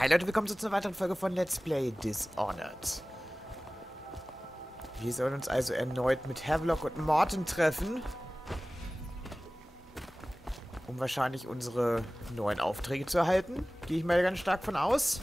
Hi Leute, willkommen zu einer weiteren Folge von Let's Play Dishonored. Wir sollen uns also erneut mit Havelock und Morton treffen. Um wahrscheinlich unsere neuen Aufträge zu erhalten. Gehe ich mal ganz stark von aus.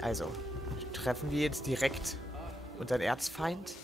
Also, treffen wir jetzt direkt unseren Erzfeind?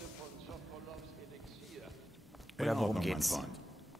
Oder worum geht's?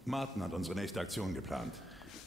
Martin hat unsere nächste Aktion geplant.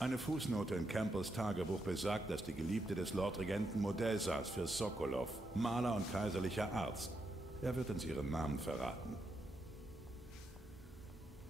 Eine Fußnote in Campbells Tagebuch besagt, dass die Geliebte des Lordregenten Modell saß für Sokolov, Maler und kaiserlicher Arzt. Er wird uns ihren Namen verraten.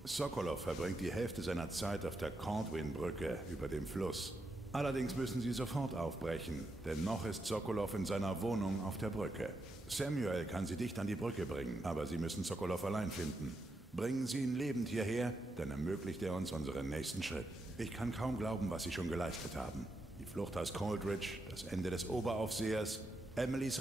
Sokolov verbringt die Hälfte seiner Zeit auf der Caldwin-Brücke über dem Fluss. Allerdings müssen sie sofort aufbrechen, denn noch ist Sokolov in seiner Wohnung auf der Brücke. Samuel kann sie dicht an die Brücke bringen, aber sie müssen Sokolov allein finden. Bringen Sie ihn lebend hierher, dann ermöglicht er uns unseren nächsten Schritt. Ich kann kaum glauben, was Sie schon geleistet haben. Die Flucht aus Coldridge, das Ende des Oberaufsehers, Emilys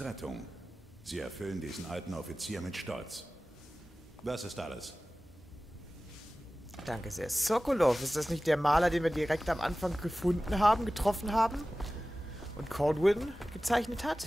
Rettung. Sie erfüllen diesen alten Offizier mit Stolz. Das ist alles. Danke sehr. Sokolov, ist das nicht der Maler, den wir direkt am Anfang gefunden haben, getroffen haben? Und Caldwin gezeichnet hat?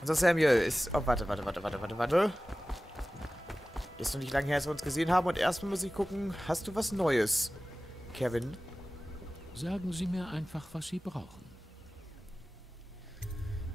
Also Samuel ist... Oh, warte, warte, warte, warte, warte, warte. Ist noch nicht lange her, dass wir uns gesehen haben. Und erstmal muss ich gucken, hast du was Neues, Kevin? Sagen Sie mir einfach, was Sie brauchen.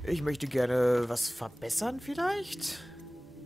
Ich möchte gerne was verbessern vielleicht.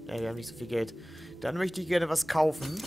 Ja, wir haben nicht so viel Geld. Dann möchte ich gerne was kaufen.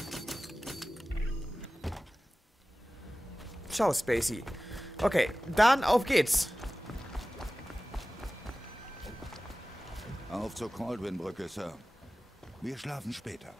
Ciao, Spacey. Okay, dann auf geht's. Auf zur Caldwin-Brücke, Sir. Wir schlafen später.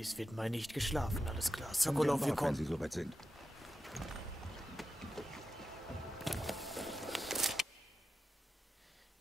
Es wird mal nicht geschlafen, alles klar. Sokolov, wir kommen. Wenn Sie soweit sind.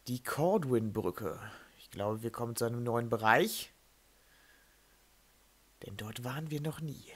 Die Cordwin-Brücke. Ich glaube, wir kommen zu einem neuen Bereich. Denn dort waren wir noch nie.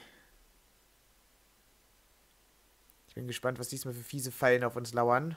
Ich bin gespannt, was diesmal für fiese Fallen auf uns lauern.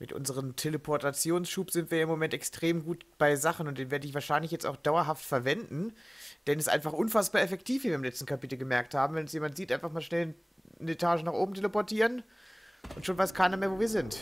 Mit unserem Teleportationsschub sind wir im Moment extrem gut bei Sachen und den werde ich wahrscheinlich jetzt auch dauerhaft verwenden. Denn es ist einfach unfassbar effektiv, wie wir im letzten Kapitel gemerkt haben. Wenn es jemand sieht, einfach mal schnell eine Etage nach oben teleportieren und schon weiß keiner mehr, wo wir sind.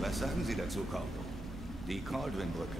Was sagen Sie dazu, Corpo? Die Caldwin-Brücke.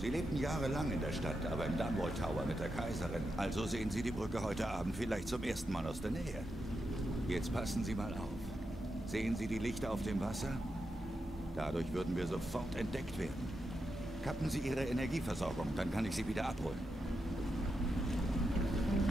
Sie lebten jahrelang in der Stadt, aber im Dunwall Tower mit der Kaiserin. Also sehen Sie die Brücke heute Abend vielleicht zum ersten Mal aus der Nähe. Jetzt passen Sie mal auf. Sehen Sie die Lichter auf dem Wasser? Dadurch würden wir sofort entdeckt werden. Kappen Sie Ihre Energieversorgung, dann kann ich Sie wieder abholen.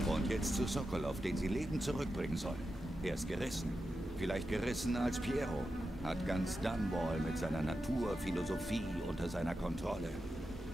Und jetzt zu Sokolov, den Sie lebend zurückbringen sollen. Er ist gerissen. Vielleicht gerissener als Piero. Hat ganz Dunwall mit seiner Natur, Philosophie unter seiner Kontrolle.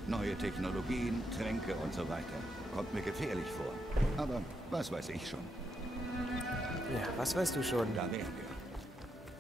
Neue Technologien, Tränke und so weiter. Kommt mir gefährlich vor. Aber was weiß ich schon. Ja, was weißt du schon? Da wären wir.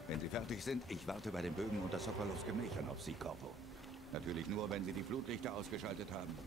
Wenn Sie fertig sind, ich warte bei den Bögen unter Sokolovs Gemächern auf Sie, Corpo. Natürlich nur, wenn Sie die Flutlichter ausgeschaltet haben.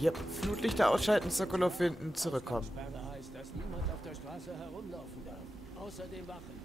Yep, Flutlichter ausschalten, Sokolov finden, zurückkommen. Heißt, dass niemand auf der Straße herumlaufen darf. Außer den Wachen.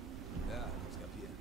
Ja, ich kapiere.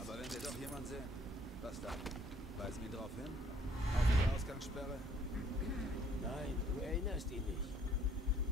Aber wenn wir doch jemanden sehen, was dann? Weisen wir drauf hin? Auf die Ausgangssperre? Nein, du erinnerst ihn nicht.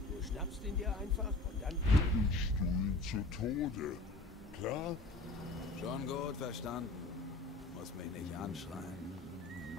Du schnappst ihn dir einfach und ihn zu Tode. Klar? Schon gut verstanden. Muss mich nicht anschreien.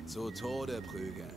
Zu Tode prügeln.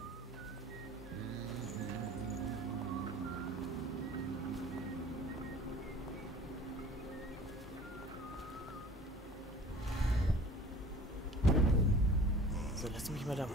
So, lass mich mal da.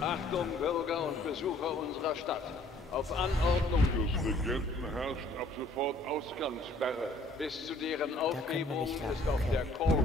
Achtung, Bürger und Besucher unserer Stadt. Auf Anordnung Des Regenten herrscht ab sofort Ausgangssperre. Bis zu deren Aufhebung ist auf okay. der Col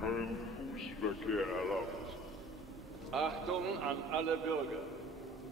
kein Fußverkehr erlaubt. Achtung an alle Bürger.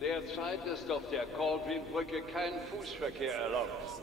Derzeit ist auf der Caldwin-Brücke kein Fußverkehr erlaubt.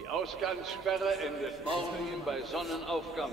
Die Ausgangssperre endet morgen bei Sonnenaufgang.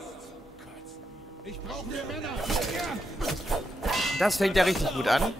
Das fängt ja richtig gut an.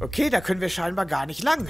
Okay, da können wir scheinbar gar nicht lang.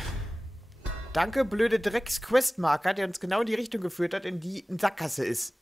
Danke, blöde Drecks-Questmarker, der uns genau in die Richtung geführt hat, in die eine Sackgasse ist.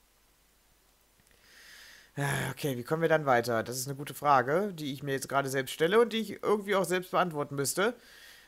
Ah, Okay, wie kommen wir dann weiter? Das ist eine gute Frage, die ich mir jetzt gerade selbst stelle und die ich irgendwie auch selbst beantworten müsste.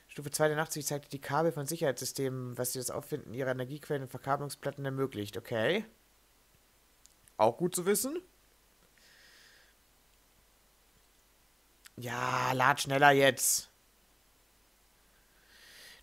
Stufe 2 der Nachtsicht zeigt die Kabel von Sicherheitssystemen, was sie das Auffinden ihrer Energiequellen und Verkabelungsplatten ermöglicht. Okay. Auch gut zu wissen. Ja, lad schneller jetzt.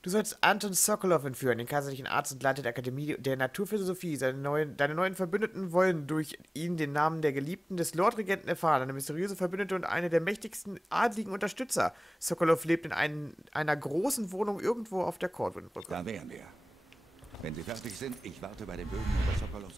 Du sollst Anton Sokolov entführen, den kaiserlichen Arzt und Leiter der Akademie der Naturphilosophie. Neuen, deine neuen Verbündeten wollen durch ihn den Namen der Geliebten des Lordregenten erfahren, eine mysteriöse Verbündete und eine der mächtigsten adligen Unterstützer. Sokolov lebt in ein, einer großen Wohnung irgendwo auf der Cordwin-Brücke. Da wären wir. Wenn Sie fertig sind, ich warte bei den Bögen unter Sokolovs.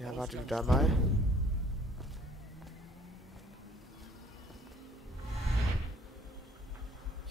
Ja, warte du da mal.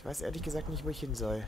Weiß ehrlich gesagt nicht, wo ich hin soll.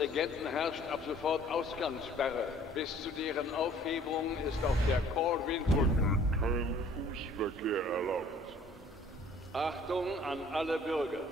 Regenten herrscht ab sofort Ausgangssperre. Bis zu deren Aufhebung ist auf der Corwin-Brücke Kein Fußverkehr erlaubt. Achtung an alle Bürger.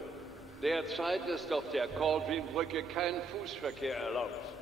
Derzeit ist auf der Corwin-Brücke kein Fußverkehr erlaubt.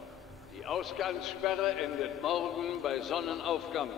Die Ausgangssperre endet morgen bei Sonnenaufgang.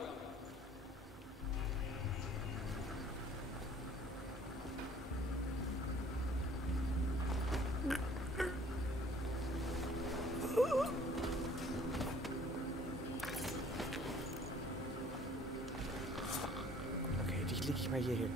Okay, dich lege ich mal hier hin.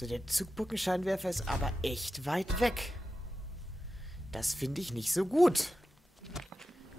So, der Zugbrückenscheinwerfer ist aber echt weit weg. Das finde ich nicht so gut.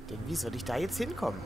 Denn wie soll ich da jetzt hinkommen?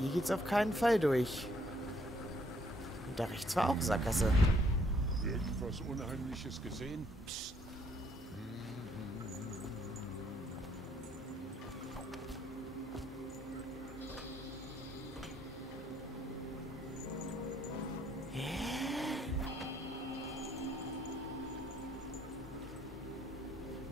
Hier geht's auf keinen Fall durch. Und da rechts war auch Sackgasse. Irgendwas Unheimliches gesehen? Psst.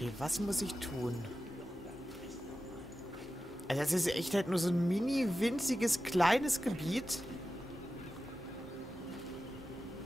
Okay, was muss ich tun? Also das ist echt halt nur so ein mini winziges kleines Gebiet.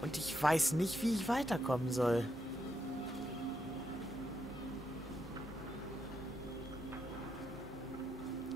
Und ich weiß nicht, wie ich weiterkommen soll.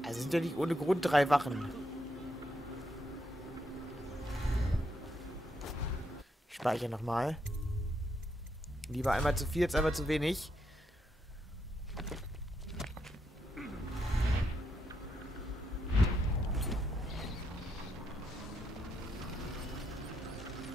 Also sind ja nicht ohne Grund drei Wachen. Ich speichere nochmal. Lieber einmal zu viel als einmal zu wenig.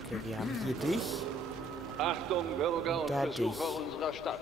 Okay, wir haben hier dich. Achtung, Bürger und Da Besucher dich. unserer Stadt.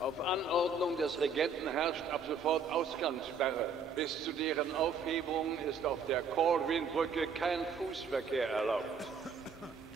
Auf Anordnung des Regenten herrscht ab sofort Ausgangssperre. Bis zu deren Aufhebung ist auf der Corwin-Brücke kein Fußverkehr erlaubt.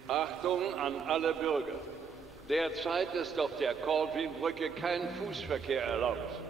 Achtung an alle Bürger. Derzeit ist auf der Corwin-Brücke kein Fußverkehr erlaubt.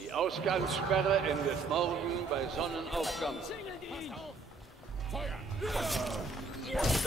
Die Ausgangssperre endet morgen bei Sonnenaufgang.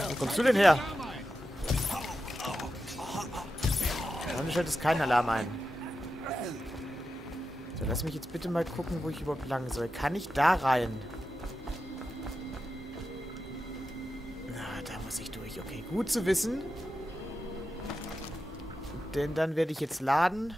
Wo kommst du denn her? Dann schaltet es kein Alarm ein. So, lass mich jetzt bitte mal gucken, wo ich überhaupt lang soll. Kann ich da rein? Na, da muss ich durch. Okay, gut zu wissen. Denn dann werde ich jetzt laden.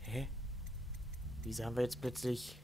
Hä? Wieso haben wir jetzt plötzlich...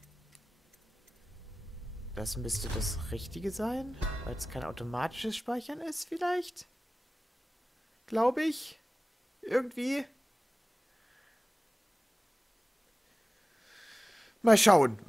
Das müsste das Richtige sein, weil es kein automatisches Speichern ist, vielleicht? Glaube ich. Irgendwie. Mal schauen.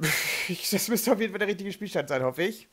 Das müsste auf jeden Fall der richtige Spielstand sein, hoffe ich.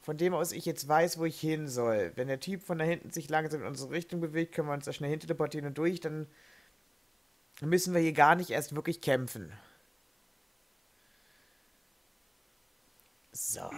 Von dem aus ich jetzt weiß, wo ich hin soll. Wenn der Typ von da hinten sich langsam in unsere Richtung bewegt, können wir uns da schnell hinter teleportieren und durch, dann müssen wir hier gar nicht erst wirklich kämpfen. So.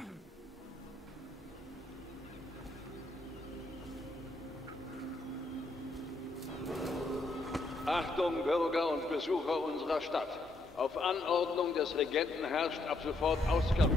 Achtung, Bürger und Besucher unserer Stadt. Auf Anordnung des Regenten herrscht ab sofort Ausgang.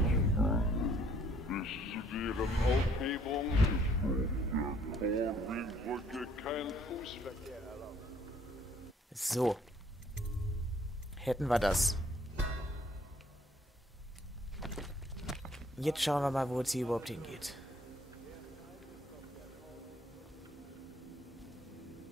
Bis zu deren Aufhebung ist der Corwin-Brücke kein Fußverkehr erlaubt. So. Hätten wir das. Jetzt schauen wir mal, wo es hier überhaupt hingeht.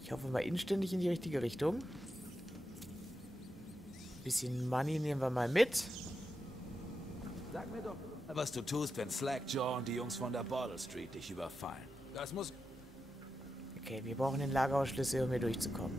Ich hoffe mal inständig in die richtige Richtung. Bisschen Money nehmen wir mal mit. Sag mir doch, was du tust, wenn Slackjaw und die Jungs von der Bottle Street dich überfallen. Das muss... Okay, wir brauchen den Lagerhausschlüssel, um hier durchzukommen.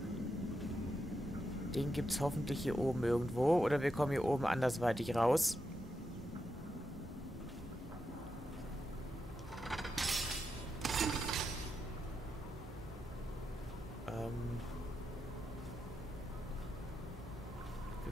Den gibt's hoffentlich hier oben irgendwo. Oder wir kommen hier oben andersweitig raus.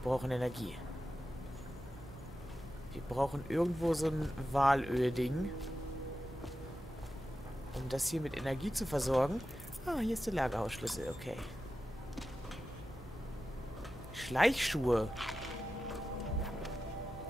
Brauchen Energie. Wir brauchen irgendwo so ein Walöl-Ding. Um das hier mit Energie zu versorgen. Ah, hier ist der Lagerhausschlüssel, okay. Schleichschuhe.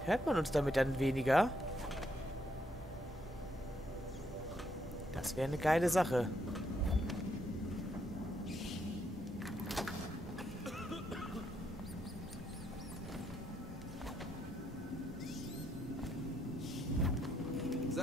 Hört man uns damit dann weniger? Das wäre eine geile Sache.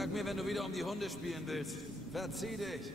Sag mir, wenn du wieder um die Hunde spielen willst. Verzieh dich.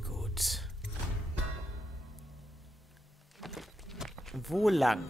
Gut. Wo lang?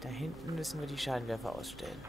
Da hinten müssen wir die Scheinwerfer ausstellen.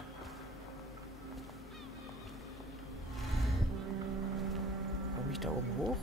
Komme ich da oben hoch?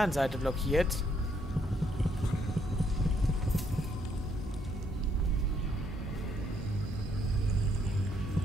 Anderen Seite blockiert.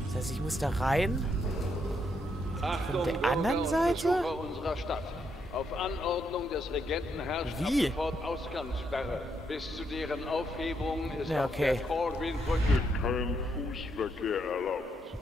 Das heißt, ich muss da rein. Achtung, der Bürger anderen und Seite? Unserer Stadt. Auf Anordnung des Regenten herrscht Wie? Ausgangssperre. Bis zu deren Aufhebung ist Ja, auf okay. der Corwin-Brücke kein Fußverkehr erlaubt.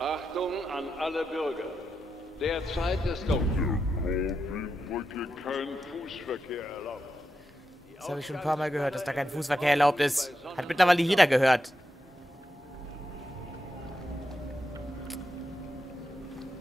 Achtung an alle Bürger. Derzeit ist auf Corwin-Brücke kein Fußverkehr erlaubt. Das habe ich schon ein paar Mal gehört, dass da kein Fußverkehr erlaubt ist. Hat mittlerweile jeder gehört.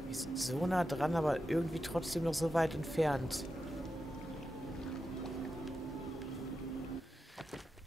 Wir sind so nah dran, aber irgendwie trotzdem noch so weit entfernt.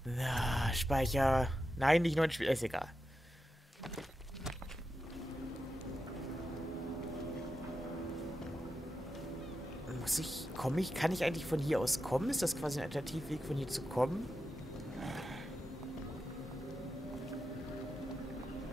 Na, Speicher. Nein, nicht neuen Spiel. Ist egal. Muss ich. Komme ich. Kann ich eigentlich von hier aus kommen? Ist das quasi ein Alternativweg, von hier zu kommen?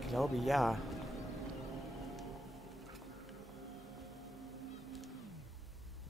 Ich glaube ja.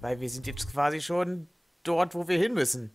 Weil wir sind jetzt quasi schon dort, wo wir hin müssen.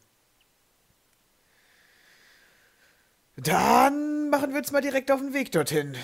Dann machen wir uns mal direkt auf den Weg dorthin.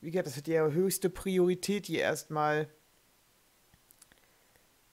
Wie gesagt, das hat ja höchste Priorität, hier erstmal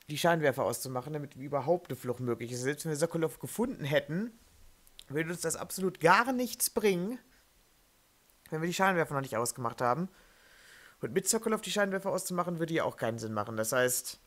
die Scheinwerfer auszumachen, damit überhaupt eine Flucht möglich ist. Selbst wenn wir Sokolov gefunden hätten, würde uns das absolut gar nichts bringen, wenn wir die Scheinwerfer noch nicht ausgemacht haben. Und mit Sokolov die Scheinwerfer auszumachen, würde ja auch keinen Sinn machen. Das heißt,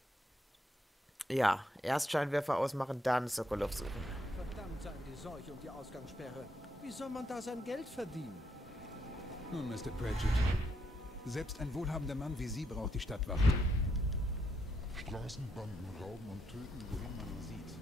ja, erst Scheinwerfer ausmachen, dann Sokolov suchen. Verdammt seien die Seuche und die Ausgangssperre. Wie soll man da sein Geld verdienen? Nun, Mr. Pratchett, selbst ein wohlhabender Mann wie Sie braucht die Stadtwache. Straßenbanden rauben und töten, wohin man sieht.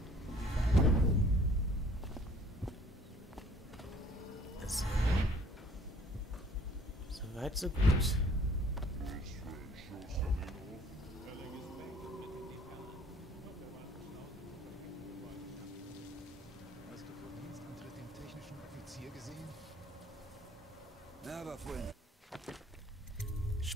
So. So weit, so gut.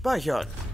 Hast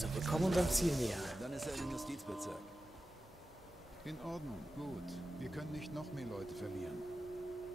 So, wir kommen unserem Ziel näher. Dann ist er im Justizbezirk. In Ordnung, gut. Wir können nicht noch mehr Leute verlieren.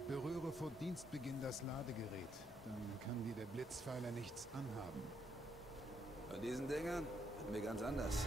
Berühre vor Dienstbeginn das Ladegerät. Dann kann dir der Blitzpfeiler nichts anhaben. Bei diesen Dingern hatten wir ganz anders.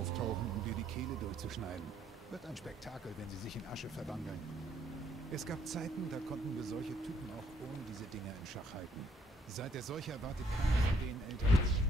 Auftauchen, um dir die Kehle durchzuschneiden. Wird ein Spektakel, wenn sie sich in Asche verwandeln. Es gab Zeiten, da konnten wir solche Typen auch ohne diese Dinger in Schach halten. Seit der Seuche erwartet keiner von denen älter ist.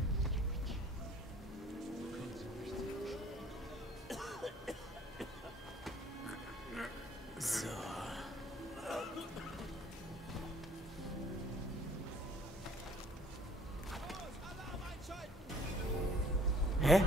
Hä?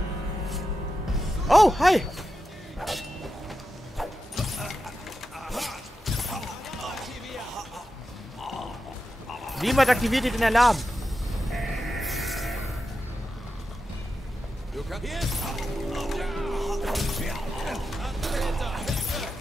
Oh, hi! Niemand aktiviert den Alarm.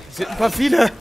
Es sind ein paar viele.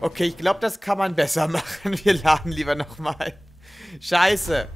Okay, ich glaube, das kann man besser machen. Wir laden lieber nochmal. Scheiße.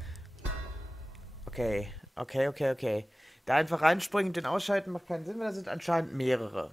Okay, okay, okay, okay. Da einfach reinspringen und den ausschalten macht keinen Sinn, weil da sind anscheinend mehrere.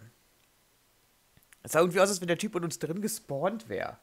Es sah irgendwie aus, als wenn der Typ in uns drin gespawnt wäre.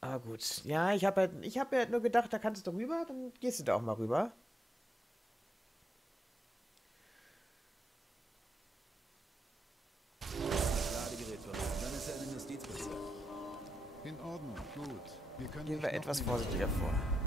Aber gut. Ja, ich habe halt, hab halt nur gedacht, da kannst du rüber, dann gehst du da auch mal rüber. Er Gehen wir etwas vorsichtiger vor.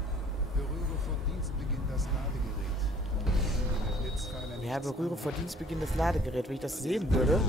Ja, berühre vor. Dienstbeginn das Ladegerät. Wenn ich das sehen würde,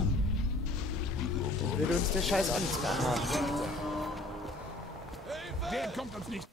würde uns der Scheiß auch nichts mehr anhaben. Der kommt uns nicht.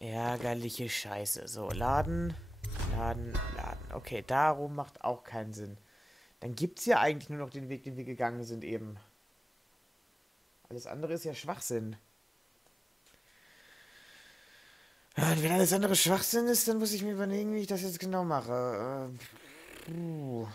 Ärgerliche Scheiße. So, laden, laden, laden. Okay, darum macht auch keinen Sinn. Dann gibt es ja eigentlich nur noch den Weg, den wir gegangen sind eben. Alles andere ist ja Schwachsinn. Und wenn alles andere Schwachsinn ist, dann muss ich mir überlegen, wie ich das jetzt genau mache. Äh, puh.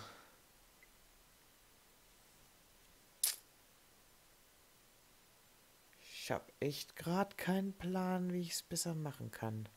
Ich habe echt gerade keinen Plan, wie ich es besser machen kann.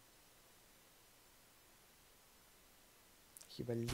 Ich überlege.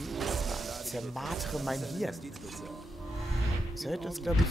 Ich zermartere mein Hirn. Sollte das, glaube ich,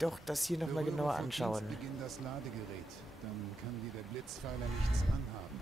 doch das hier nochmal genauer anschauen. Das Ladegerät. Dann kann dir der Blitzpfeiler nichts anhaben.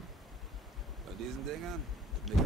Bei diesen Dingern. Wir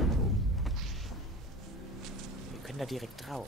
können da direkt drauf.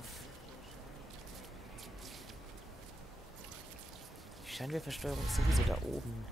Die Scheinwerfersteuerung ist sowieso da oben.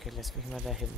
Okay, lass mich mal dahin.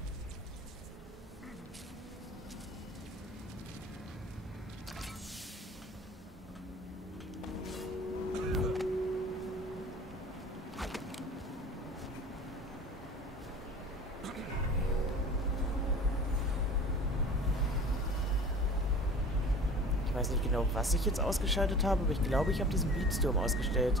Ich weiß nicht genau, was ich jetzt ausgeschaltet habe, aber ich glaube, ich habe diesen Beatsturm ausgestellt.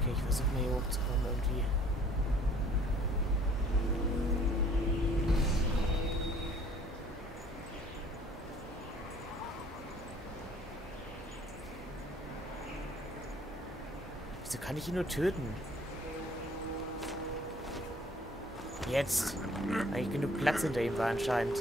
Okay, ich versuche mal hier hochzukommen irgendwie. Wieso kann ich ihn nur töten? Jetzt. Weil genug Platz hinter ihm war anscheinend.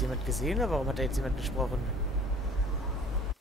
Jemand gesehen oder warum hat da jetzt jemand gesprochen?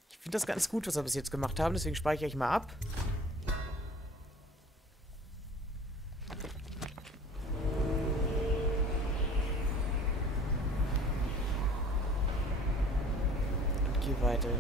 Ich finde das ganz gut, was wir bis jetzt gemacht haben, deswegen speichere ich mal ab.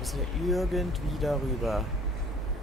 Wir müssen ja irgendwie darüber.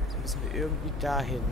Also müssen wir irgendwie dahin.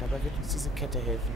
Dabei wird uns diese Kette helfen.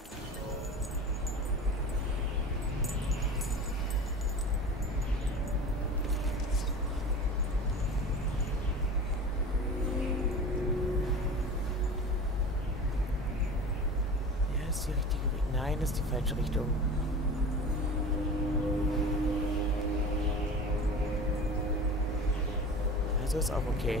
Ist auch okay.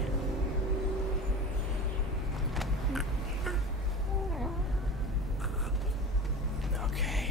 Okay.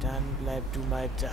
Dann bleib du mal da.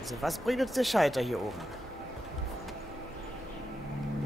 Also was bringt uns der Schalter hier oben?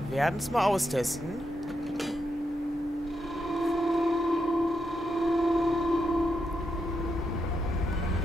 Wir werden es mal austesten.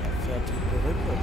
Er fährt die Brücke hoch.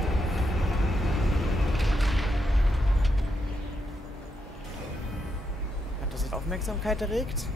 Hat das jetzt Aufmerksamkeit erregt?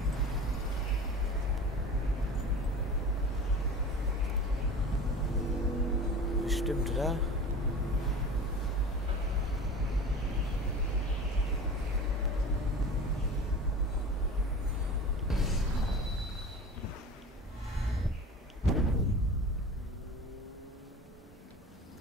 Bestimmt, oder?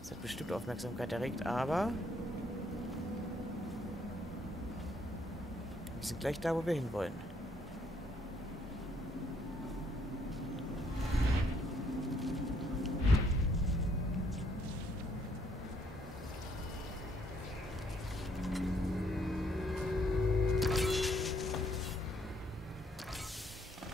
Das hat bestimmt Aufmerksamkeit erregt, aber... Wir sind gleich da, wo wir hinwollen.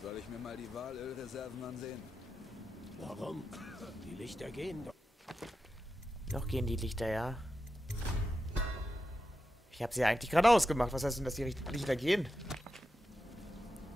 Soll ich mir mal die Walölreserven ansehen? Warum? Die Lichter gehen doch. Noch gehen die Lichter, ja. Ich habe sie ja eigentlich gerade ausgemacht. Was heißt denn, dass die Lichter gehen?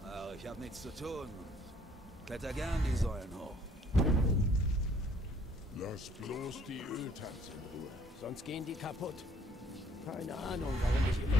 Ach, ich habe nichts zu tun. Kletter gern die Säulen hoch. Lass bloß die Öltanks in Ruhe. Sonst gehen die kaputt. Keine Ahnung, warum ich immer...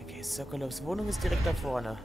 Okay, Sokolovs Wohnung ist direkt da vorne.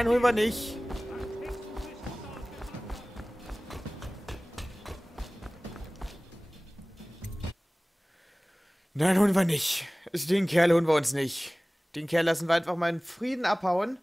Nein, holen wir nicht. Nein, holen wir nicht. Den Kerl holen wir uns nicht. Den Kerl lassen wir einfach mal in Frieden abhauen.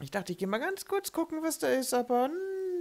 Ich dachte, ich gehe mal ganz kurz gucken, was da ist, aber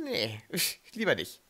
nee, lieber nicht.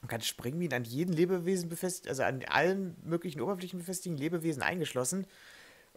Man kann Springminen an jedem Lebewesen befestigen, also an allen möglichen Oberflächen befestigen, Lebewesen eingeschlossen.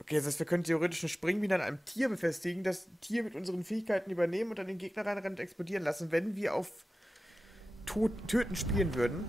Okay, das heißt, wir können theoretisch eine Springmine an einem Tier befestigen, das Tier mit unseren Fähigkeiten übernehmen und dann den Gegner reinrennen und explodieren lassen, wenn wir auf Tod Töten spielen würden.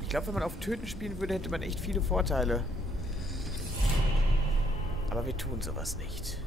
Ich glaube, wenn man auf Töten spielen würde, hätte man echt viele Vorteile. Aber wir tun sowas nicht.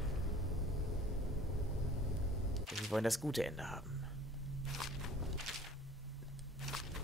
Wir wollen das gute Ende haben.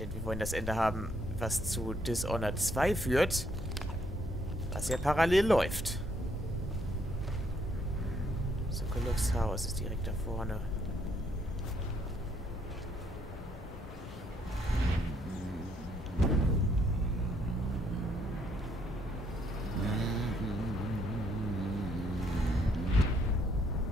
Denn wir wollen das Ende haben, was zu Dishonored 2 führt. Was ja parallel läuft. Sokolovs Haus ist direkt da vorne.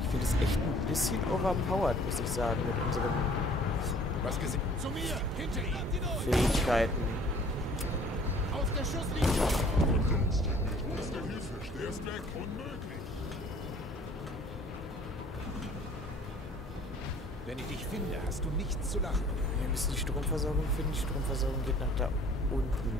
Ich finde es echt ein bisschen overpowered, muss ich sagen, mit unserem Was gesehen? Zu mir! Hinter ihm! Fähigkeiten. Aus der Schusslinie! Wo ist der Hilfisch? Der ist weg. Unmöglich. Wenn ich dich finde, hast du nichts zu lachen. Wir müssen die Stromversorgung finden. Die Stromversorgung geht nach da unten.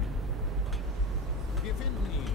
Wir finden ihn.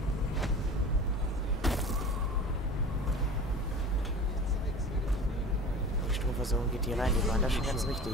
Die Stromversorgung geht hier rein. Die waren da schon ganz richtig.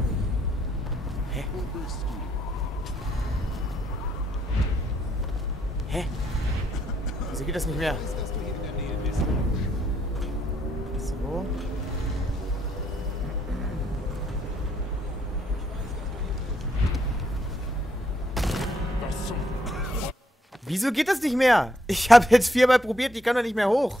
Wieso geht das nicht mehr? Ich habe jetzt viermal probiert, die kann doch nicht mehr hoch.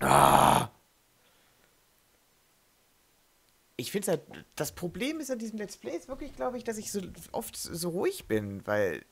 Ah. Ich finde halt, das Problem ist an diesem Let's Play ist wirklich, glaube ich, dass ich so oft so ruhig bin, weil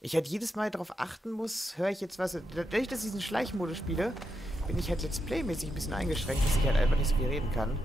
ich halt jedes Mal darauf achten muss, höre ich jetzt was. Dadurch, dass ich diesen Schleichmodus spiele, bin ich halt Let's Play-mäßig ein bisschen eingeschränkt, dass ich halt einfach nicht so viel reden kann,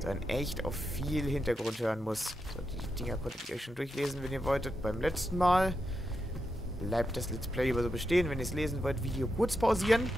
sondern echt auf viel Hintergrund hören muss. So, die Dinger konntet ihr euch schon durchlesen, wenn ihr wolltet, beim letzten Mal. Bleibt das Let's Play über so bestehen. Wenn ihr es lesen wollt, Video kurz pausieren.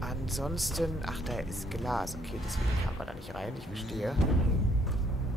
Ansonsten... Ach, da ist Glas. Okay, deswegen kam man da nicht rein. Ich verstehe.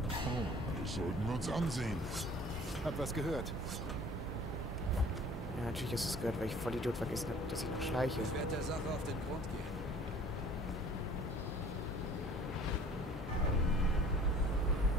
Oh, das sollten wir uns ansehen. Hab was gehört. Ja, natürlich hast du es gehört, weil ich voll Idiot vergessen habe, dass ich noch schleiche. Ich werde der Sache auf den Grund gehen.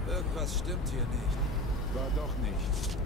Irgendwas stimmt hier nicht. War doch nicht.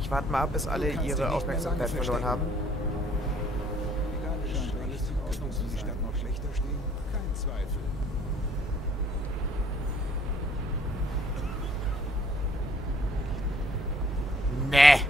Ich warte mal ab, bis alle ihre Aufmerksamkeit verloren haben. Scheint alles in Ordnung zu die Stadt noch schlechter stehen? Kein Zweifel. Nee.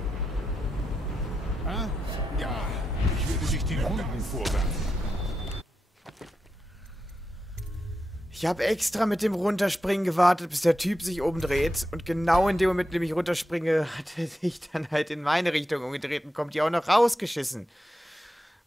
Ich habe extra mit dem Runterspringen gewartet, bis der Typ sich umdreht. Und genau in dem Moment, in dem ich runterspringe, hat er sich dann halt in meine Richtung umgedreht und kommt ja auch noch rausgeschissen.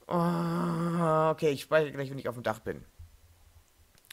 Oh, okay, ich speichere gleich, wenn ich auf dem Dach bin.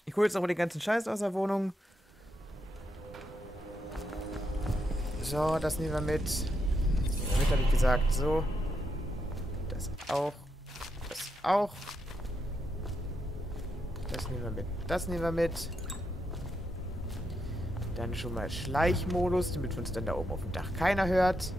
Ich hole jetzt aber den ganzen Scheiß aus der Wohnung. So, das nehmen wir mit. Mit, habe ich gesagt. So. Das auch. Das auch. Das nehmen wir mit. Das nehmen wir mit. Dann schon mal Schleichmodus, damit uns dann da oben auf dem Dach keiner hört.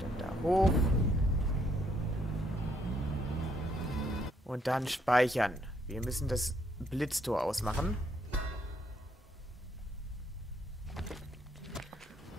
Dann da hoch. Und dann speichern. Wir müssen das Blitztor ausmachen.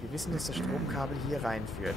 Wir wissen, dass das Stromkabel hier reinführt.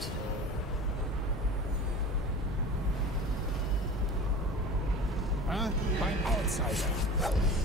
Beim Outsider.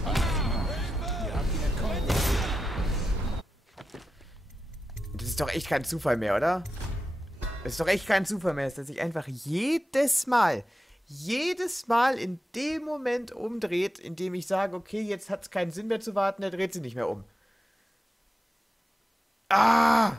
Ah! Ihr habt ihn entkommen. Das ist doch echt kein Zufall mehr, oder? Das ist doch echt kein Zufall mehr, dass sich einfach jedes Mal, jedes Mal in dem Moment umdreht, in dem ich sage, okay, jetzt hat es keinen Sinn mehr zu warten, er dreht sich nicht mehr um. Ah!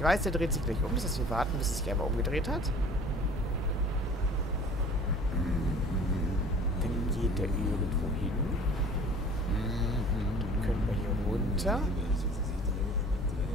Ich weiß, der dreht sich gleich um. Das heißt, wir warten, bis er sich einmal umgedreht hat. Dann geht er irgendwo hin. Dann können wir hier runter.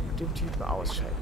Und den Typen ausschalten.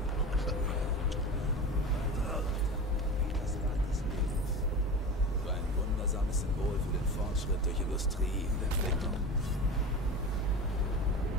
So ein wundersames Symbol für den Fortschritt durch Industrie und Entwicklung.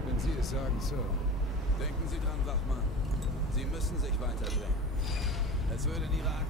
Wenn Sie es sagen, Sir. Denken Sie dran, Wachmann. Sie müssen sich weiterbringen. Es würden Ihre Ak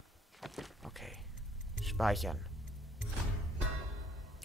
Okay. Speichern.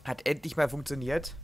Hat endlich mal funktioniert.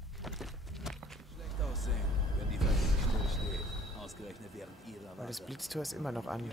Aber das. Blitztor ist immer noch an.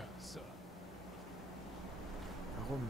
Warum?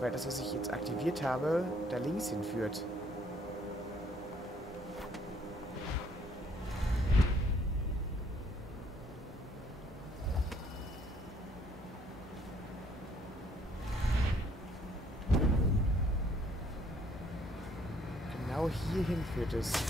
Weil das, was ich jetzt aktiviert habe, da links hinführt. Hierhin führt es. Muss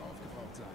aufgebraucht sein.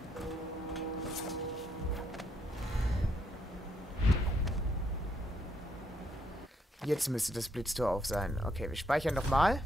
Jetzt müsste das Blitztor auf sein. Okay, wir speichern nochmal.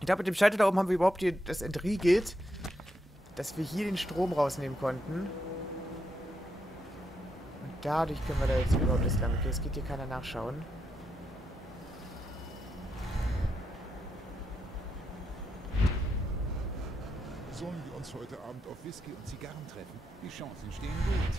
Ich glaube, mit dem Schalter da oben haben wir überhaupt hier das entriegelt, dass wir hier den Strom rausnehmen konnten. Und dadurch können wir da jetzt überhaupt das lang. Okay, es geht hier keiner nachschauen. Sollen wir uns heute Abend auf Whisky und Zigarren treffen? Die Chancen stehen gut.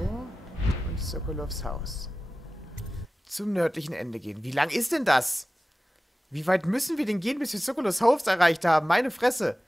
So. Und Sokolovs Haus. Zum nördlichen Ende gehen. Wie lang ist denn das? Wie weit müssen wir denn gehen, bis wir Sokolovs Haus erreicht haben? Meine Fresse.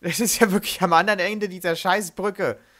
Das ist ja wirklich am anderen Ende dieser Scheißbrücke. Ah,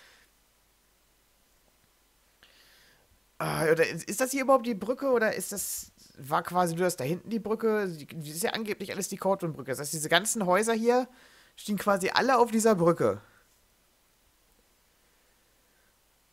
oder ist das hier überhaupt die Brücke oder ist das. War quasi nur das da hinten die Brücke? Das ist ja angeblich alles die Cordon-Brücke. Das heißt, diese ganzen Häuser hier stehen quasi alle auf dieser Brücke.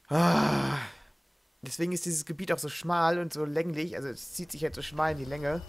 Ah. Deswegen ist dieses Gebiet auch so schmal und so länglich. Also es zieht sich halt so schmal in die Länge.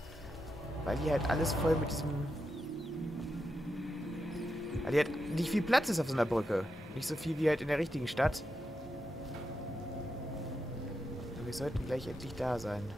Weil hier halt alles voll mit diesem... Weil hier halt nicht viel Platz ist auf so einer Brücke. Nicht so viel wie halt in der richtigen Stadt. Wir sollten gleich endlich da sein.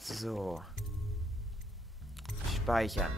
So. Speichern.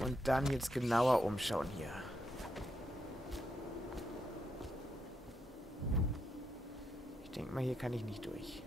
Und dann jetzt genauer umschauen hier. Ich denke mal, hier kann ich nicht durch.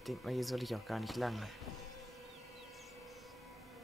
Ich denke mal, hier soll ich auch gar nicht lang.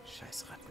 Scheiß Ratten.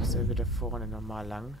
Ich soll wieder vorne normal lang.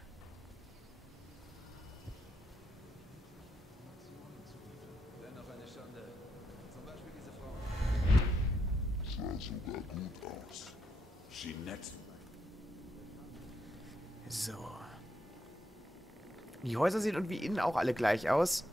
So. Die Häuser sehen irgendwie innen auch alle gleich aus.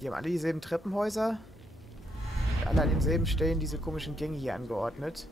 Die haben alle dieselben Treppenhäuser. Und alle an denselben Stellen diese komischen Gänge hier angeordnet.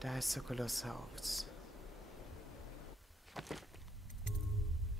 Da ist Sokolos Haus.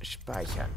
Speichern.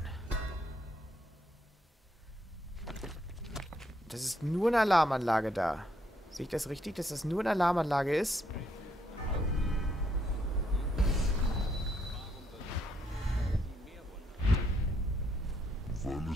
Das ist nur eine Alarmanlage da. Sehe ich das richtig, dass das nur eine Alarmanlage ist?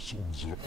Es unser!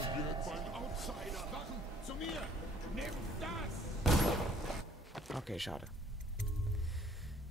Okay, schade.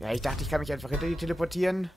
Ja, ich dachte, ich kann mich einfach hinter die teleportieren.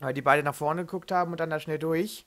Weil die beide nach vorne geguckt haben und dann da schnell durch.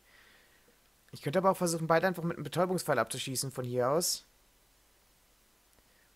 Ich könnte aber auch versuchen, beide einfach mit einem Betäubungsfall abzuschießen von hier aus.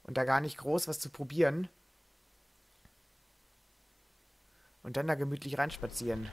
Und da gar nicht groß was zu probieren. Und dann da gemütlich reinspazieren.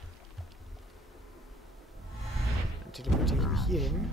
Teleportiere ich mich hier hin.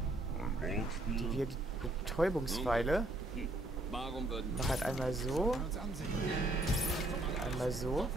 Aktiviere die würden Mach halt einmal so. Einmal so.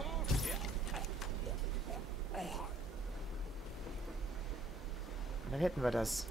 Und dann hätten wir das.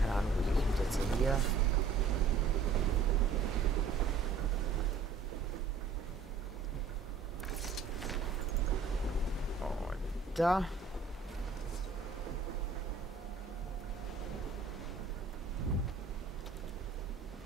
Keine Ahnung, wie ich mich jetzt hier. Und da.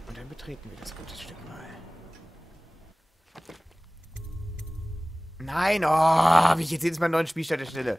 Und dann betreten wir das gute Stück mal. Nein, oh, habe ich jetzt jedes Mal einen neuen Spielstand erstelle.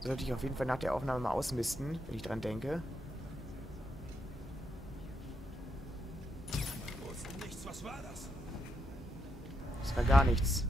Sollte ich auf jeden Fall nach der Aufnahme mal ausmisten, wenn ich dran denke. Das war gar nichts.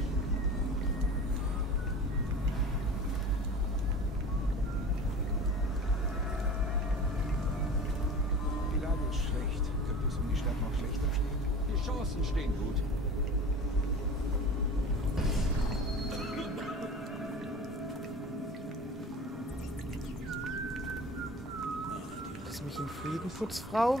Mich in Frieden, Putzfrau.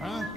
Nein.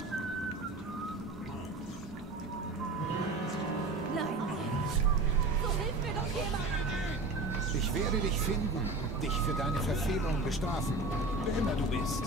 So hilft mir doch jemand. Ich werde dich finden und dich für deine Verfehlung bestrafen. Wer immer du bist.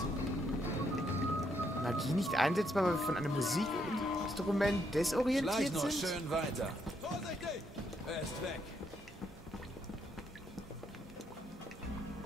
Magie nicht einsetzbar, weil wir von einem Musikinstrument Schleich desorientiert nur sind? schön weiter. Vorsichtig! Er ist weg.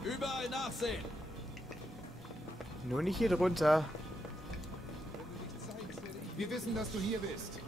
Überall nachsehen. Nur nicht hier drunter. Wir wissen, dass du hier bist.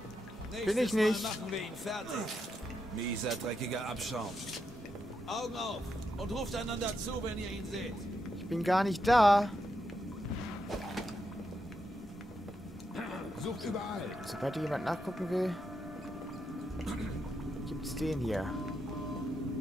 Nächstes ich nicht. Mal machen wir ihn fertig. Mieser, dreckiger Abschaum. Augen auf und ruft einander zu, wenn ihr ihn seht. Ich bin gar nicht da. Sucht überall. Sobald hier jemand nachgucken will, gibt's den hier.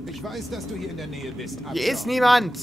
Ich weiß, dass du hier in der Nähe bist. Hier Abschau. ist niemand.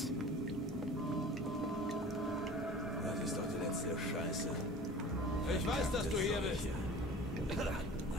Ich weiß, dass du hier bist.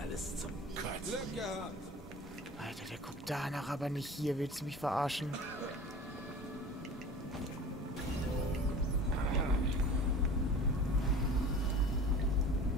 Alles zum Kotz. Glück gehabt. Alter, der guckt danach aber nicht hier. Willst du mich verarschen?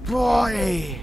Boah, ey.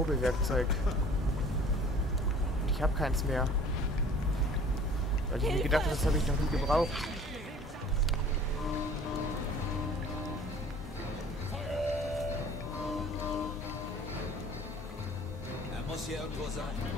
Kurbelwerkzeug. Und ich habe keins mehr. Weil ich mir gedacht habe, das habe ich noch nie gebraucht. Er muss hier irgendwo sein.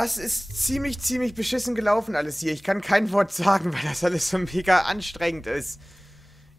Das ist ziemlich, ziemlich beschissen gelaufen alles hier. Ich kann kein Wort sagen, weil das alles so mega anstrengend ist.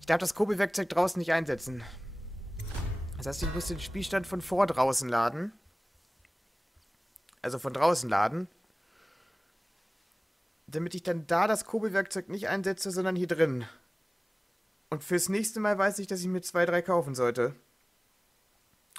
Ich darf das Kurbelwerkzeug draußen nicht einsetzen. Das heißt, ich muss den Spielstand von vor draußen laden. Also von draußen laden. Damit ich dann da das Kurbelwerkzeug nicht einsetze, sondern hier drin. Und fürs nächste Mal weiß ich, dass ich mir zwei, drei kaufen sollte.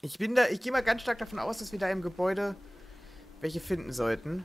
Ich bin da, ich gehe mal ganz stark davon aus, dass wir da im Gebäude welche finden sollten.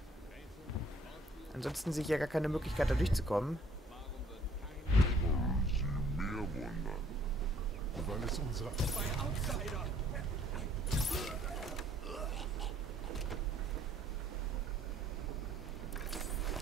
Ansonsten sehe ich ja gar keine Möglichkeit, da durchzukommen.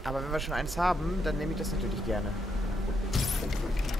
Aber wenn wir schon eins haben, dann nehme ich das natürlich gerne.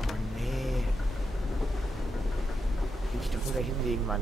Oh nee. Will ich doch wieder hinlegen, Mann.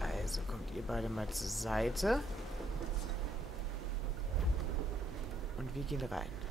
Also kommt ihr beide mal zur Seite. Und wir gehen rein.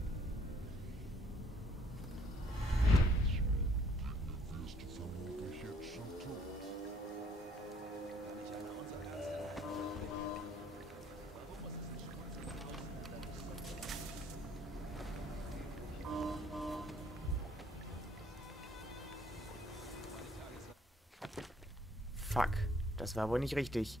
Fuck. Das war wohl nicht richtig.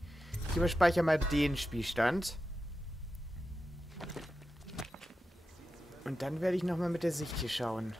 Ich überspeichere mal den Spielstand. Und dann werde ich nochmal mit der Sicht hier schauen.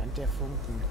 Land der Funken.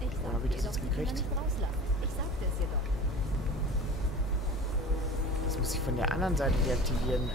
Ich Wo sag hab ich das jetzt gekriegt? Das muss ich von der anderen Seite deaktivieren.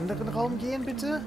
Anderen Raum gehen, bitte?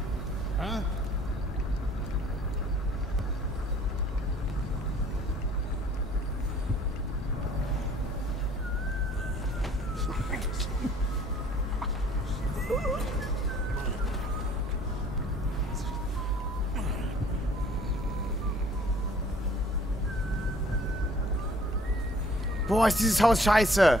Boah, ist dieses Haus scheiße.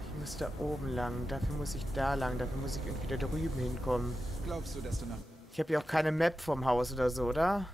Ich muss da oben lang, dafür muss ich da lang, dafür muss ich irgendwie da drüben hinkommen. Glaubst du, dass du nach, Ich habe ja auch keine Map vom Haus oder so, oder?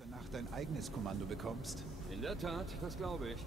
danach dein eigenes Kommando bekommst? In der Tat, das glaube ich.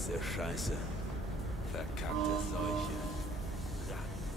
Letzte Scheiße. Verkackte Seuche.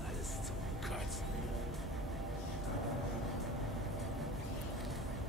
Alles zum Kotzen.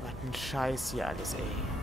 Was ein Scheiß hier alles, ey.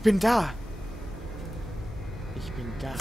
Ich bin da. Ich bin da.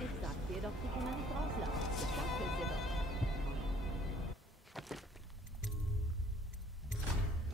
Ich sag dir doch, die Finger nicht rauslassen. Ich sagte es dir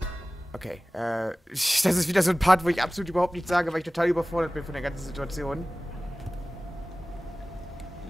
doch. Okay, äh, das ist wieder so ein Part, wo ich absolut überhaupt nichts sage, weil ich total überfordert bin von der ganzen Situation.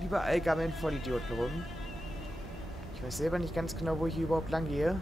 Überall gammeln Vollidioten rum. Ich weiß selber nicht ganz genau, wo ich hier überhaupt lang gehe.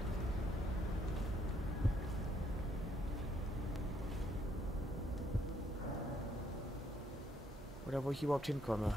Wo ich überhaupt hinkomme.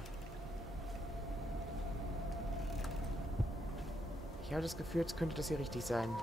Ich habe das Gefühl, jetzt könnte das hier richtig sein.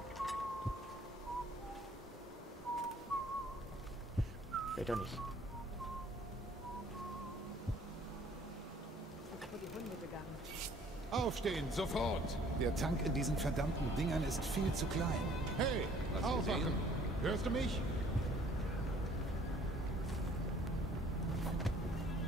Vielleicht doch nicht. Aufstehen, sofort! Der Tank in diesen verdammten Dingern ist viel zu klein. Hey, aufwachen! Hörst du mich?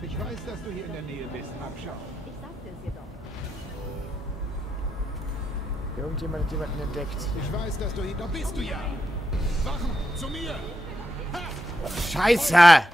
Ich weiß, dass du hier in der Nähe bist. Abschau. Ich sagte es dir doch. Irgendjemand hat jemanden entdeckt. Ich weiß, dass du hier... Da bist du ja! Wachen, zu mir! Scheiße!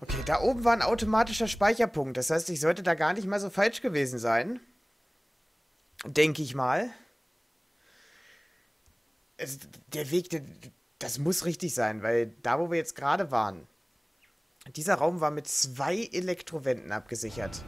Okay, da oben war ein automatischer Speicherpunkt. Das heißt, ich sollte da gar nicht mal so falsch gewesen sein. Denke ich mal. Also, der Weg, der, das muss richtig sein, weil da, wo wir jetzt gerade waren, dieser Raum war mit zwei Elektrowänden abgesichert.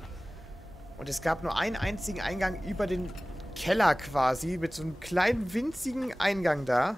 Und es gab nur einen einzigen Eingang über den Keller quasi, mit so einem kleinen winzigen Eingang da.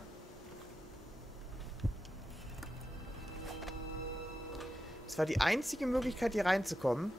Das war die einzige Möglichkeit, hier reinzukommen.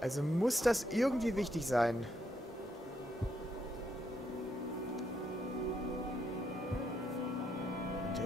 Also muss das irgendwie wichtig sein.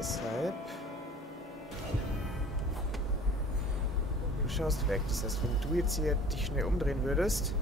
Deshalb... Du schaust weg. Das heißt, wenn du jetzt hier dich schnell umdrehen würdest,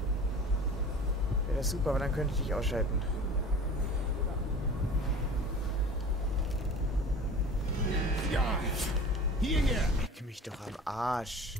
wäre das super, aber dann könnte ich dich ausschalten. Ja! Hierher! Leck mich doch am Arsch.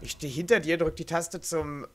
Ich stehe hinter dir, drück die Taste zum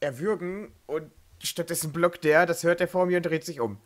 Erwürgen und stattdessen blockt der, das hört er vor mir und dreht sich um.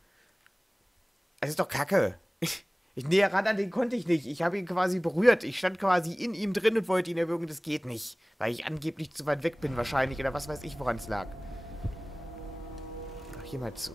Das ist doch kacke. Ich, näher ran an den konnte ich nicht. Ich habe ihn quasi berührt. Ich stand quasi in ihm drin und wollte ihn erwürgen. Das geht nicht. Weil ich angeblich zu weit weg bin wahrscheinlich. Oder was weiß ich, woran es lag. Ach, hier mal zu.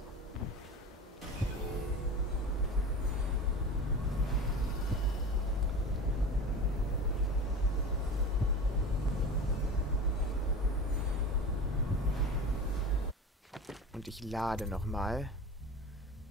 Und ich lade nochmal.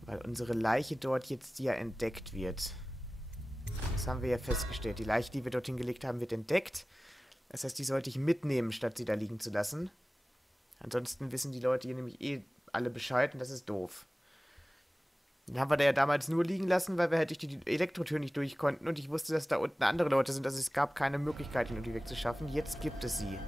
Weil unsere Leiche dort jetzt ja entdeckt wird. Das haben wir ja festgestellt. Die Leiche, die wir dorthin gelegt haben, wird entdeckt. Das heißt, die sollte ich mitnehmen, statt sie da liegen zu lassen. Ansonsten wissen die Leute hier nämlich eh alle Bescheid und das ist doof. Den haben wir da ja damals nur liegen lassen, weil wir halt durch die Elektrotür nicht durch konnten und ich wusste, dass da unten andere Leute sind. Also es gab keine Möglichkeit, ihn irgendwie wegzuschaffen. Jetzt gibt es sie.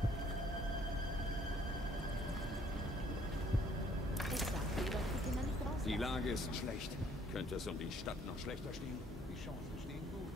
Ich sagte dir doch, die Finger nicht rauslassen. Die Lage ist schlecht. Könnte es um die Stadt noch schlechter stehen? Die Chancen stehen gut.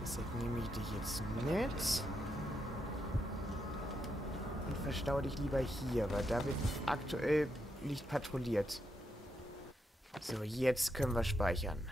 Deshalb nehme ich dich jetzt mit. Und verstaue dich lieber hier, weil da wird aktuell nicht patrouilliert. So, jetzt können wir speichern.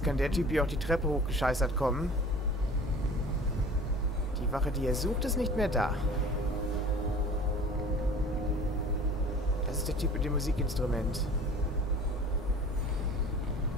Jetzt kann der Typ hier auch die Treppe hochgescheißert kommen. Die Wache, die er sucht, ist nicht mehr da. Das ist der Typ mit dem Musikinstrument.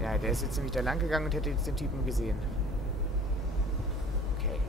Ja, der ist jetzt nämlich da lang gegangen und hätte jetzt den Typen gesehen. Okay.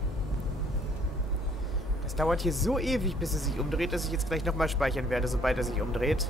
Das dauert hier so ewig, bis er sich umdreht, dass ich jetzt gleich nochmal speichern werde, sobald er sich umdreht.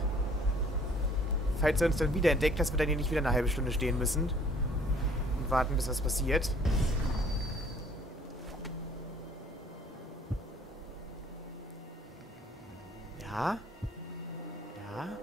Falls er uns dann wieder entdeckt, dass wir dann hier nicht wieder eine halbe Stunde stehen müssen. Und warten, bis was passiert. Ja. Ja.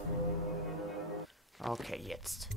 Okay, jetzt.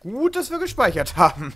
Gut, dass wir gespeichert haben.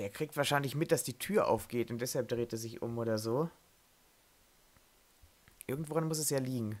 Okay, er kriegt wahrscheinlich mit, dass die Tür aufgeht und deshalb dreht er sich um oder so. Irgendworan muss es ja liegen.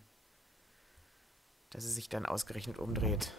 Dass er sich dann ausgerechnet umdreht.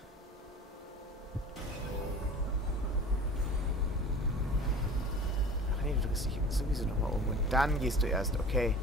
Ach nee, du drehst dich sowieso nochmal um. Und dann gehst du erst, okay.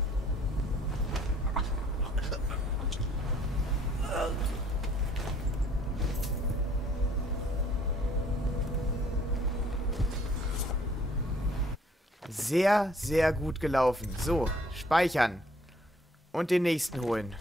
Sehr, sehr gut gelaufen. So, speichern. Und den nächsten holen.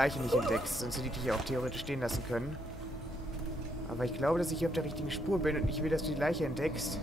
Leiche nicht entdeckst, sonst hätte ich dich ja auch theoretisch stehen lassen können. Aber ich glaube, dass ich hier auf der richtigen Spur bin und ich will, dass du die Leiche entdeckst.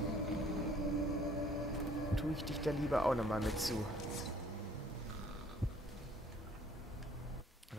Tue ich dich da lieber auch nochmal mit zu.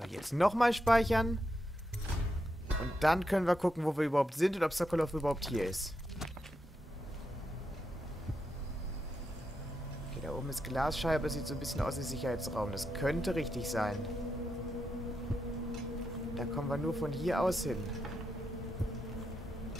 Jetzt nochmal speichern. Und dann können wir gucken, wo wir überhaupt sind und ob Sokolov überhaupt hier ist. Okay, da oben ist Glasscheibe. Sieht so ein bisschen aus wie Sicherheitsraum. Das könnte richtig sein. Da kommen wir nur von hier aus hin.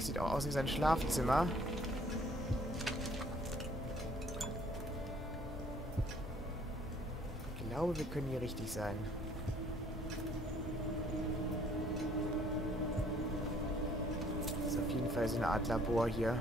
Sieht auch aus wie sein Schlafzimmer. Ich glaube, wir können hier richtig sein. Das ist auf jeden Fall so eine Art Labor hier.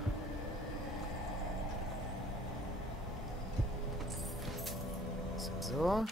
So.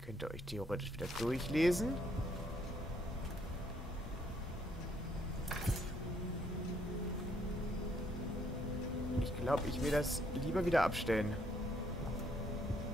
Könnt ihr euch theoretisch wieder durchlesen. Glaube, ich will das lieber wieder abstellen.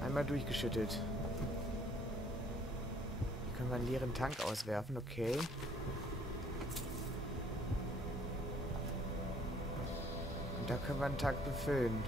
Einmal durchgeschüttelt. Hier können wir einen leeren Tank auswerfen, okay. Und da können wir einen Tank befüllen.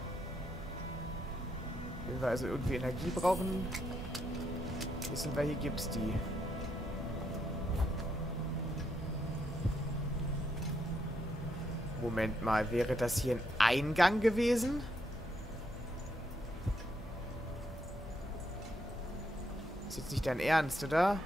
Wenn wir also irgendwie Energie brauchen, wissen wir, hier gibt's die. Moment mal, wäre das hier ein Eingang gewesen? Ist jetzt nicht dein Ernst, oder?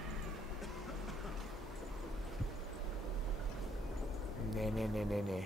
Nee, nee, nee, nee, nee.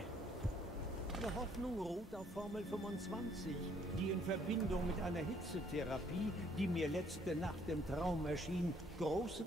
Meine Hoffnung ruht auf Formel 25, die in Verbindung mit einer Hitzetherapie, die mir letzte Nacht im Traum erschien, große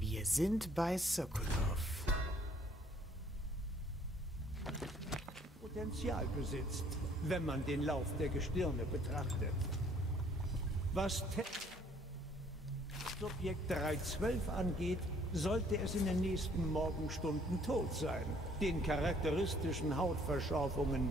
Wir sind bei Sokolov. Potenzial besitzt, wenn man den Lauf der Gestirne betrachtet. Was Te Subjekt 312 angeht, sollte es in den nächsten Morgenstunden tot sein. Den charakteristischen Hautverschorfungen.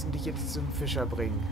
Müssen dich jetzt zum Fischer bringen.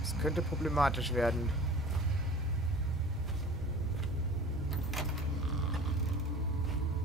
Das könnte problematisch werden.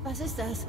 Was ist das?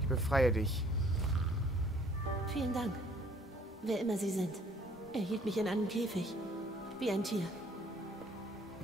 Ich befreie dich. Vielen Dank. Wer immer Sie sind. Er hielt mich in einem Käfig. Wie ein Tier.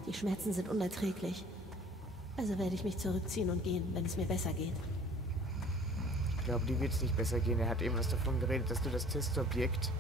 Die Schmerzen sind unerträglich. Also werde ich mich zurückziehen und gehen, wenn es mir besser geht. Ich glaube, die wird es nicht besser gehen. Er hat eben was davon geredet, dass du das Testobjekt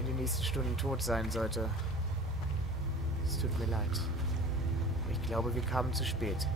in den nächsten Stunden tot sein sollte. Es tut mir leid. Ich glaube, wir kamen zu spät.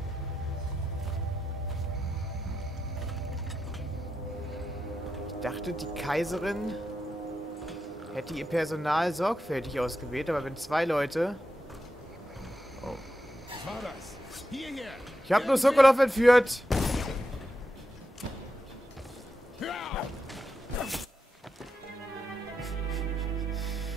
Ich dachte, die Kaiserin hätte ihr Personal sorgfältig ausgewählt, aber wenn zwei Leute... Oh. Ich habe nur Sokolov entführt!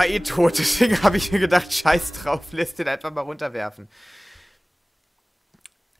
War eh tot, deswegen habe ich mir gedacht, scheiß drauf, lässt den einfach mal runterwerfen.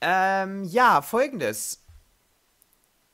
Ähm, ja, folgendes.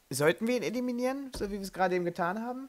Sollten wir ihn eliminieren, so wie wir es gerade eben getan haben?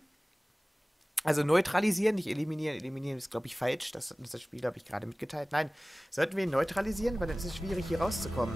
Also neutralisieren, nicht eliminieren. Eliminieren ist, glaube ich, falsch. Das hat uns das Spiel, glaube ich, gerade mitgeteilt. Nein, sollten wir ihn neutralisieren, weil dann ist es schwierig, hier rauszukommen.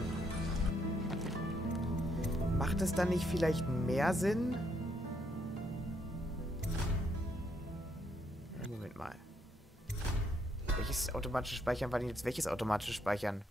Macht es dann nicht vielleicht mehr Sinn? Welches automatische Speichern war denn jetzt welches automatische Speichern?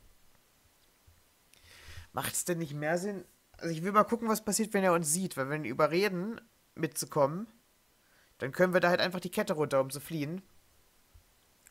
Macht es denn nicht mehr Sinn? Also ich will mal gucken, was passiert, wenn er uns sieht. Weil wenn wir überreden, mitzukommen, dann können wir da halt einfach die Kette runter, um zu fliehen.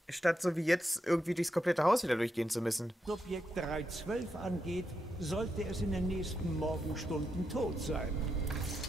Statt so wie jetzt irgendwie durchs komplette Haus wieder durchgehen zu müssen. Subjekt 312 angeht, sollte es in den nächsten Morgenstunden tot sein.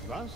Was?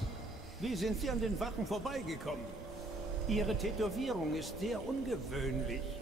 Wie sind Sie an den Wachen vorbeigekommen? Ihre Tätowierung ist sehr ungewöhnlich.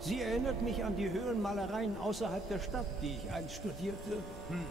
Sie erinnert mich an die Höhlenmalereien außerhalb der Stadt, die ich einst studierte. Hm.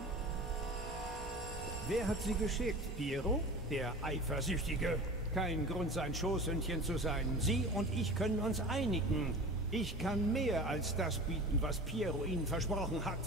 Wer hat Sie geschickt? Piero? Der Eifersüchtige? Kein Grund, sein Schoßhündchen zu sein. Sie und ich können uns einigen. Ich kann mehr als das bieten, was Piero Ihnen versprochen hat.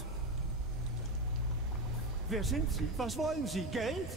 Wer sind Sie? Was wollen Sie? Geld?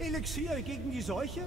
Elixier gegen die Seuche?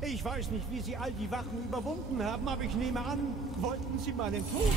Ich weiß nicht, wie Sie all die Wachen überwunden haben, aber ich nehme an, wollten Sie meinen Tod?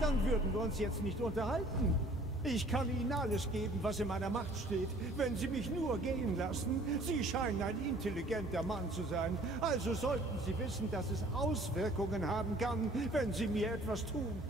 Dann würden wir uns jetzt nicht unterhalten. Ich kann Ihnen alles geben, was in meiner Macht steht, wenn Sie mich nur gehen lassen. Sie scheinen ein intelligenter Mann zu sein, also sollten Sie wissen, dass es Auswirkungen haben kann, wenn Sie mir etwas tun.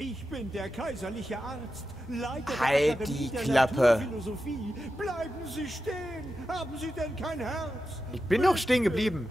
Ich bin der kaiserliche Arzt, Leiter halt der Akademie die der Klappe. Naturphilosophie. Bleiben Sie stehen! Haben Sie denn kein Herz? Ich bin noch stehen geblieben.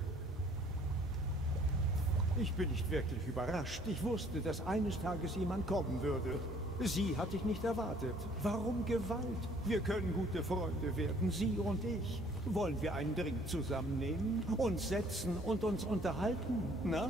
Ich bin nicht wirklich überrascht. Ich wusste, dass eines Tages jemand kommen würde. Sie hatte ich nicht erwartet. Warum Gewalt? Wir können gute Freunde werden, Sie und ich. Wollen wir einen Drink zusammennehmen, uns setzen und uns unterhalten? Na,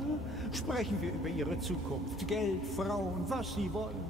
sprechen wir über Ihre Zukunft, Geld, Frauen, was Sie wollen.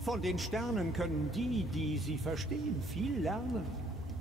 Von den Sternen können die, die sie verstehen, viel lernen.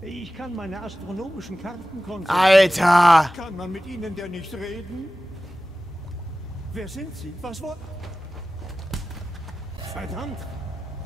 Ich kann meine astronomischen Karten konsultieren. Alter! Kann man mit Ihnen denn nicht reden? Wer sind Sie? Was wollen... Verdammt!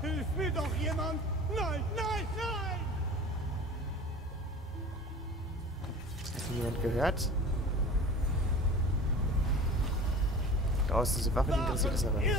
Hilf mir doch jemand! Nein, nein, nein! Hat jemand gehört? Draußen ist eine Waffe, die interessiert es aber. nicht.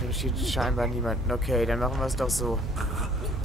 Hier steht scheinbar niemanden. Okay, dann machen wir es doch so.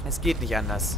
Es geht nicht anders.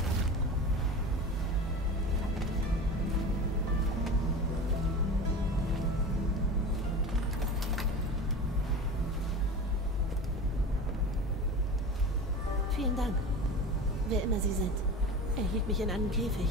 Mich in einem Käfig.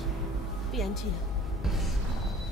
Wie ein Tier.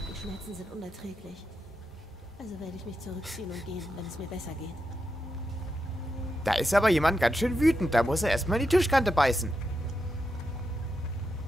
Die Schmerzen sind unerträglich. Also werde ich mich zurückziehen und gehen, wenn es mir besser geht. Da ist aber jemand ganz schön wütend. Da muss er erstmal in die Tischkante beißen.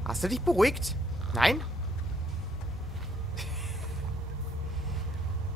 Hast du dich beruhigt? Nein?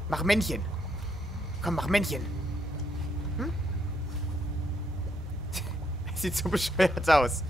mach Männchen. Komm, mach Männchen. Hm? Sieht so bescheuert aus.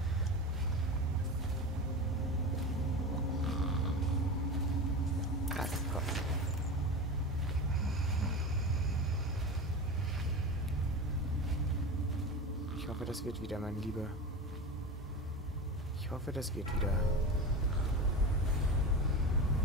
Ah, komm. Ich hoffe, dass das wird wieder, mein Liebe. Ich hoffe, das wird wieder.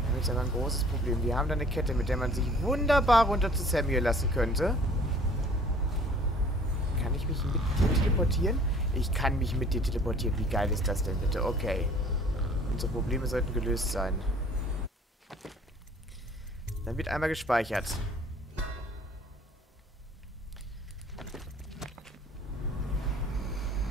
Wir haben jetzt aber ein großes Problem. Wir haben da eine Kette, mit der man sich wunderbar runter zu Samuel lassen könnte. Kann ich mich mit dir teleportieren? Ich kann mich mit dir teleportieren. Wie geil ist das denn bitte? Okay. Unsere Probleme sollten gelöst sein. Dann wird einmal gespeichert.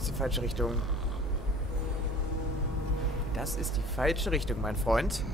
Das ist die falsche Richtung. Das ist die falsche Richtung, mein Freund.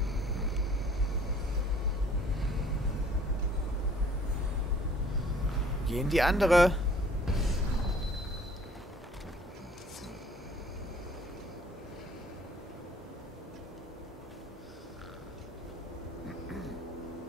Geh in die andere.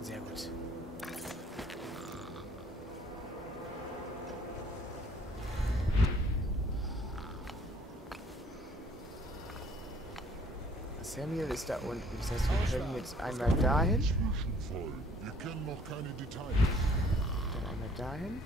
Sehr gut. Samuel ist da unten. Das heißt, wir können jetzt einmal dahin. Wir kennen noch keine Details. Dann einmal dahin.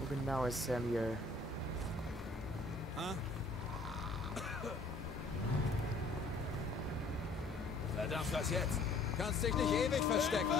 Wo genau ist Samuel? Verdammt, was jetzt? Kannst dich nicht ewig verstecken.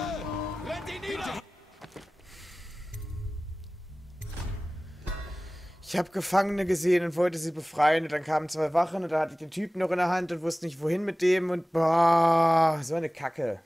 Rennt ihn nieder! Ich habe Gefangene gesehen und wollte sie befreien und dann kamen zwei Wachen und da hatte ich den Typen noch in der Hand und wusste nicht wohin mit dem und boah, so eine Kacke.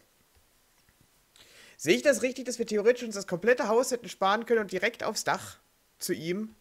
Sehe ich das richtig, dass wir theoretisch uns das komplette Haus hätten sparen können und direkt aufs Dach zu ihm?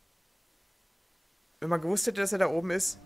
Wenn man gewusst hätte, dass er da oben ist?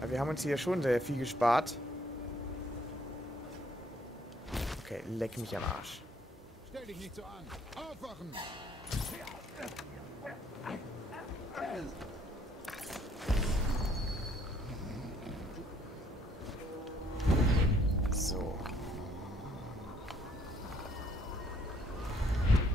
Aber wir haben uns hier schon sehr viel gespart. Okay, leck mich am Arsch. Stell dich nicht so an. Aufwachen! So.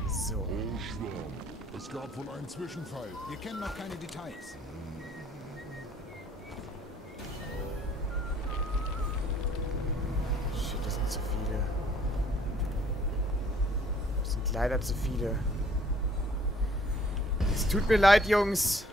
So. Oh, Schwarm. Es gab wohl einen Zwischenfall. Wir kennen noch keine Details. Shit, das sind zu viele. Das sind leider zu viele. Tut mir leid, Jungs.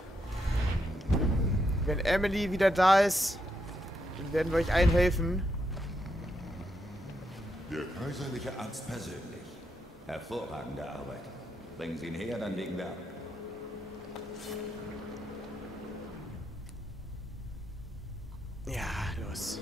Wenn Emily wieder da ist, dann werden wir euch allen helfen. Der kaiserliche Arzt persönlich. Hervorragende Arbeit. Bringen Sie ihn her, dann legen wir ab. Ja, los.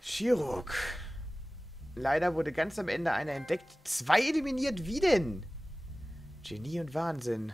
Chirurg. Leider wurde ganz am Ende einer entdeckt. Zwei eliminiert. Wie denn? Genie und Wahnsinn.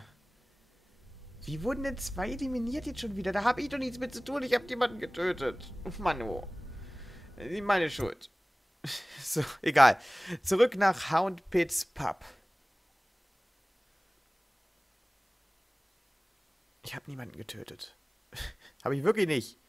Wie wurden denn zwei eliminiert jetzt schon wieder? Da habe ich doch nichts mit zu tun. Ich habe jemanden getötet. Mano. Meine Schuld. So, egal. Zurück nach Hound Pits Pub. Ich habe niemanden getötet. habe ich wirklich nicht.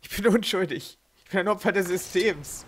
Ich bin unschuldig. Ich bin ein Opfer des Systems.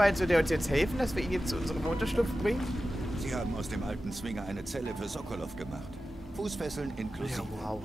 Weit soll der uns jetzt helfen, dass wir ihn jetzt zu unserem Unterschlupf bringen? Sie haben aus dem alten Zwinger eine Zelle für Sokolov gemacht. Fußfesseln inklusive. Ja, wow.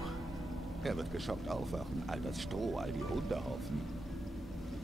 Er wird geschockt aufwachen, all das Stroh, all die Hundehaufen.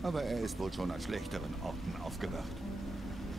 Aber er ist wohl schon an schlechteren Orten aufgewacht.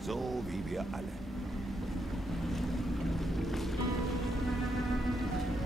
So wie wir alle.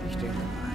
Ich denke mal.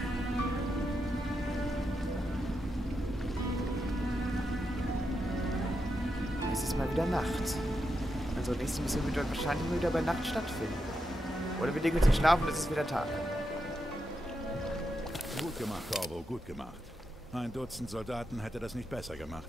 Es ist mal wieder Nacht. Unsere nächste Mission wird wahrscheinlich nur wieder bei Nacht stattfinden. Oder wir legen uns in Schlaf und es ist wieder Tag. Gut gemacht, Corvo, gut gemacht. Ein Dutzend Soldaten hätte das nicht besser gemacht.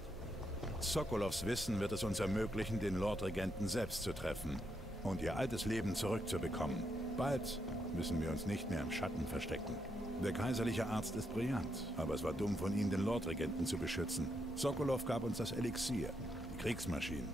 Sokolovs Wissen wird es uns ermöglichen, den Lordregenten selbst zu treffen und ihr altes Leben zurückzubekommen. Bald müssen wir uns nicht mehr im Schatten verstecken. Der kaiserliche Arzt ist brillant, aber es war dumm von ihm, den Lordregenten zu beschützen. Sokolov gab uns das Elixier, Kriegsmaschinen.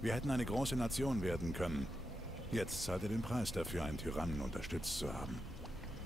Wir hätten eine große Nation werden können. Jetzt zahlt er den Preis dafür, einen Tyrannen unterstützt zu haben.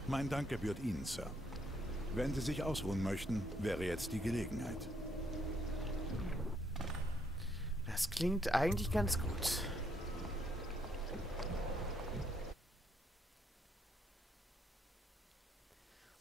Mein Dank gebührt Ihnen, Sir. Wenn Sie sich ausruhen möchten, wäre jetzt die Gelegenheit. Das klingt eigentlich ganz gut.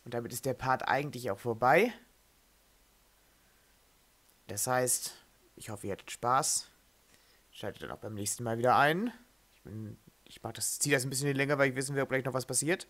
Und damit ist der Part eigentlich auch vorbei. Das heißt, ich hoffe, ihr hattet Spaß. Schaltet dann auch beim nächsten Mal wieder ein. Ich, bin, ich mach das, ziehe das ein bisschen länger, weil ich wissen will, ob gleich noch was passiert.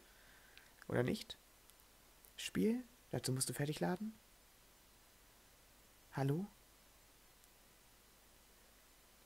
Oder nicht? Spiel? Dazu musst du fertig laden? Hallo?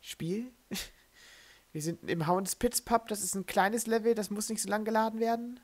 Spiel? Wir sind im Hounds Pits Pub, das ist ein kleines Level, das muss nicht so lang geladen werden.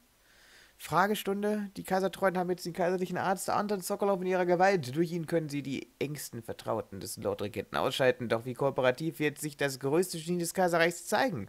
Fragestunde. Die Kaisertreuen haben jetzt den kaiserlichen Arzt Anton Sokolov in ihrer Gewalt. Durch ihn können sie die engsten Vertrauten des Lordregenten ausschalten. Doch wie kooperativ wird sich das größte Genie des Kaiserreichs zeigen?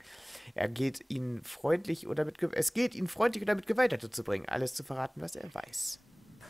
Er geht ihnen freundlich oder mit es geht ihn freundlich oder mit Gewalt dazu zu bringen, alles zu verraten, was er weiß.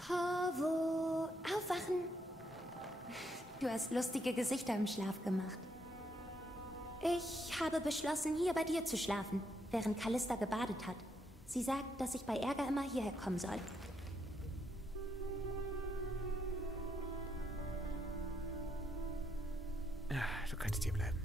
Corvo, aufwachen. Du hast lustige Gesichter im Schlaf gemacht. Ich habe beschlossen, hier bei dir zu schlafen, während Callista gebadet hat. Sie sagt, dass ich bei Ärger immer hierher kommen soll. Du kannst hier bleiben.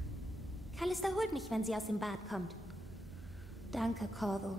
Callista holt mich, wenn sie aus dem Bad kommt. Danke, Corvo.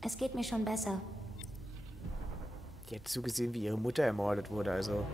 Es geht mir schon besser. Die hat zugesehen, wie ihre Mutter ermordet wurde, also...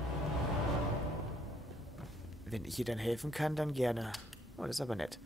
Wenn ich ihr dann helfen kann, dann gerne. Oh, das ist aber nett.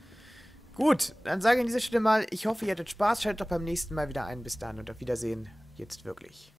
Gut, dann sage ich an dieser Stelle mal, ich hoffe, ihr hattet Spaß. Schaltet doch beim nächsten Mal wieder ein. Bis dann und auf Wiedersehen. Jetzt wirklich.